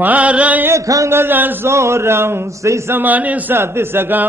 မာရယခံကစားစောရံစိတ်စမာနိသသစ္စကံ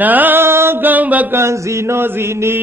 နာကံပကံစီနောစီနီ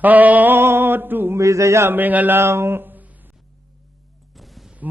ဟောတုမေဇယမင်္ဂလံ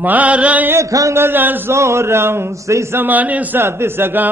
မာရယခံကစားစောရံစိတ်စမာနိသသစ္စကံ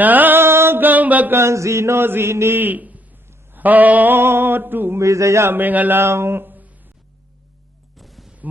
နာကံပကံစီနောစီနီဟောတုမေဇယမင်္ဂလံ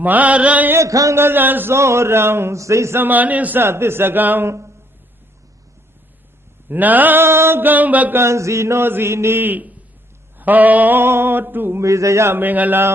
မာရယခံကစားစောရံစိတ်စမာနိသသစ္စကံနာကံပကံစီနောစီနီဟောတုမေဇယမင်္ဂလံ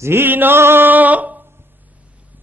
ဇီနော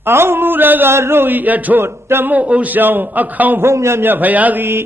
အောင်မူရကတို့ဤအထွတ်တမုတ်ဥဆောင်အခေါင်ဖုံးမြတ်မြတ်ဖရာသည်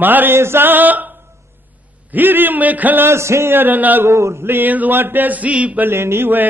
မာရိစာ ဂိရိမေခလာဆင်းရဏကိုလျင်စွာတက်စီပလင်ဤဝဲ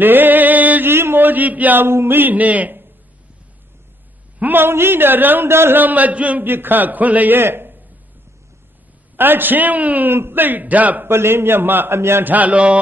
လေကြီးမိုးကြီးပြဘူးမိနှင့်မောင်ကြီးတဲ့ရောင်တလှမကျွန်းပြခခွန်လျက်အချင်းသိတ်ဓာပလင်းမြတ်မှအမြန်ထလော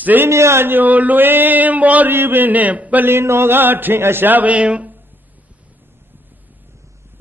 စေမြညိုလွင်မောရီပင်နှင့်ပလင်တော်ကထင်အရှာပင်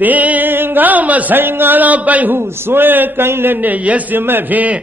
သင်္ကာမဆိုင်ငါတော်ပိုက်ဟုစွဲကိုင်းလက်နဲ့ရက်စင်မဲ့ဖြင့်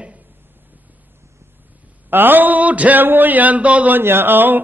အောင်ထဲဝရန်သောသောညာအောင်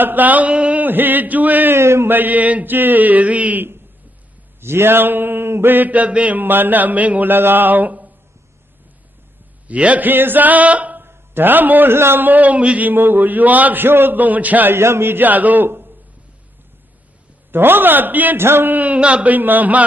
အတောင်ဟေကျွေးမရင်ကြည်သည်ယံဘေတသိမာနမင်းကို၎င်းယခိစာဓမ္မိုလှမောမိဒီမိုကိုရွာဖြိုးသွန်ချရမိကြသော ဒေါသပြင်းထန်ငါပိမှန်မှ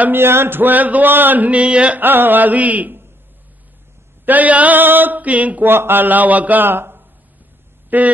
အမြန်ထွယ်သွားနှင်ရအာသည်တရားကင်ကွာအလာဝကတေ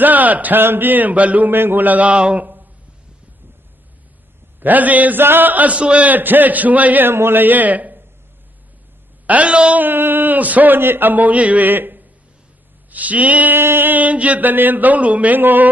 ဇထံပြင်းဘလူမင်းကို၎င်းကစီစာအစွဲထဲချွေရဲ့မွန်လျက်အလုံးဆိုးညစ်အမုံရ၍ရှင်จิตတနင်သုံးလူမင်းကို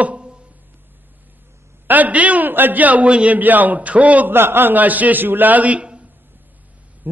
အတင်းအကြဝိညာဉ်ပြောင်းထိုးသအငါရှေရှုလာသည်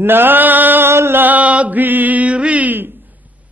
နာလာဂီရီ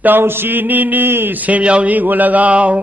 တောင်ရှိနီနီဆင်ပြောင်ကြီးကို၎င်း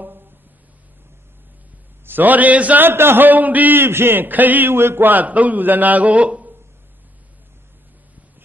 စောရေစာတဟုံဒီဖြင့်ခရီးဝေကွာသုံးယူဇနာကို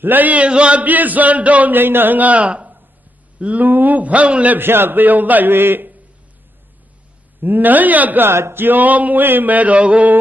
လက်ရည်စွာပြည့်စွန်တော်မြိန်နာငါလူဖောင်းလက်ဖြတ်သေုံသတ်၍ နန်းရကကြောမွေးမဲ့တော်ကို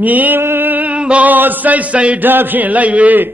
မြင်းသောစိုက်စိုက်ထားဖြင့်လိုက်၍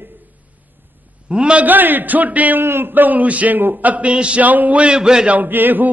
မကိုက်ထွတ်တင်သုံးလူရှင်ကိုအသင်ရှောင်ဝေးပဲကြောင့်ပြေဟု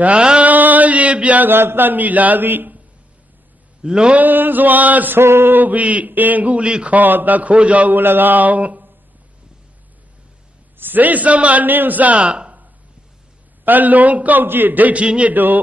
ဒါရည်ပြကတတ်မိလာသည်လုံးစွာဆိုပြီးအင်ကုလိခေါ်တခိုးကြောကို၎င်းစိတ်သမနင်းစ အလုံးကောက်ကြည့်ဒိဋ္ဌိညစ်တို့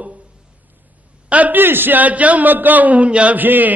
အပြစ်ရှာကြောင်းမကောင်းဟုညာဖြင့်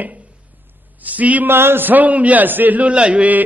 စီမံဆုံးမြတ်စေလွတ်လပ်၍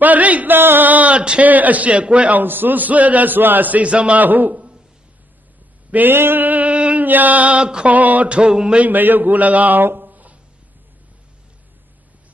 ပရိသတ်ထဲအရှက်ကွဲအောင်ဆွဆွဲရစွာစိတ်သမဟုပညာခေါ်ထုံမိမ့်မယုတ်ကို၎င်း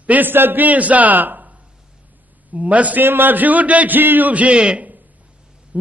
သစ္စကိစ္စမစင်မဖြူဒိဋ္ဌိယူဖြင့်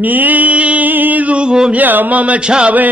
မြည်သူကိုမြမမချပဲ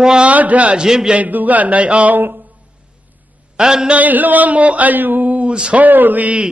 ဝါဒချင်းပြိုင်သူကနိုင်အောင်အနိုင်လွှမ်းမိုးအယူဆိုသည်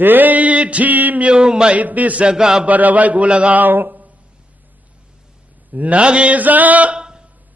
ဒေထီမျိုးမိုက်သစ္စကပရပိုက်ကို၎င်းနာဂိစာ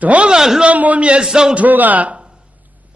ဒေါသလွှမ်းမိုးမြဲဆောင်ထိုးက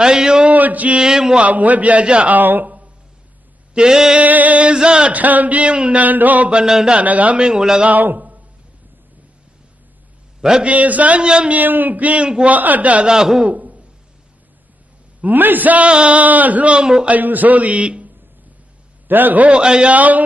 အယိုးကြည်မွမွဲပြကြအောင်တေဇ ထံပြင်းနန္ဒောပနန္ဒနဂမင်းကို၎င်းဘကိစာညမြင်ကင်းကွာအတ္တသာဟုမိစ္ဆာလွှမ်းမှုအယူဆိုသည်တခိုးအယောင်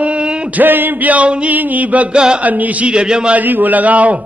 ထိန်ပြောင်ကြီးညီဘကအမည်ရှိတဲ့မြမကြီးကို၎င်း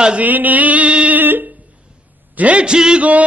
အဇီနီဒိဋ္ဌိကို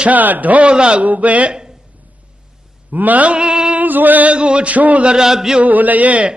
ချဒေါသကိုပဲမ န်းဆွဲကိုချိုးသရာပြုတ်လျက်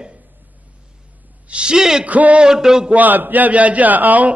ရှေ့ခိုးတုတ်กว่าပြပြကြအောင်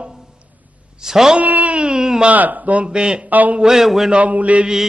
ဆုံးမသွန်သင်အောင်ဝဲဝင်တော်မူလေပြီ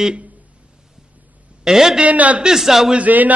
ဧတေနသစ္စာဝိဇေန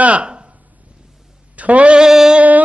ထို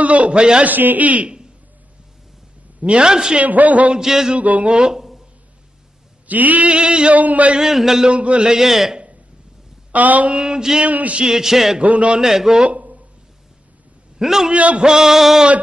သို့ဖယားရှင်ဤမြတ်ရှင်ဖုံဖုံကျေးဇူးကုန်ကိုကြည်ယုံမယွင်းနှလုံးသွင်းလျက် အောင်ခြင်းရှိချက်ဂုံတော်နဲ့ကိုနှုတ်မြဖွာ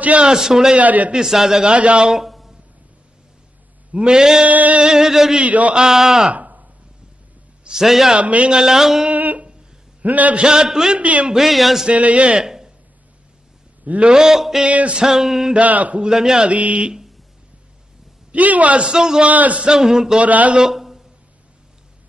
ကြားဆိုလိုက်ရတဲ့သစ္စာစကားကြောင့်မေတ္တိတော်အားဇယမင်္ဂလံနှစ်ဖြာတွင်းပြင်ဖေးရန်စင်လျက်လိုအင်းဆန္ဒဟူသမျှသည်ပြေဝဆုံးစွာဆုံးဟွန်တော်ရာသို့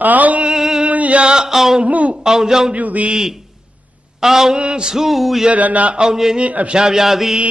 အောင် ရအောင်မှုအောင်ကြောင်းပြုသည်အောင်စုယရနာအောင်မြင်ခြင်းအဖျားပြာသည်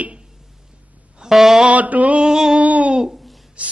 ဟောတု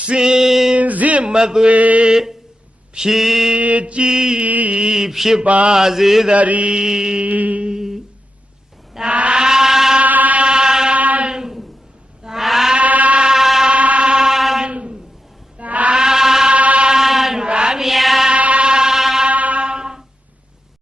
စင်စစ်မသွေဖြည့်ကြည်ဖြစ်ပါစေတည်းသာ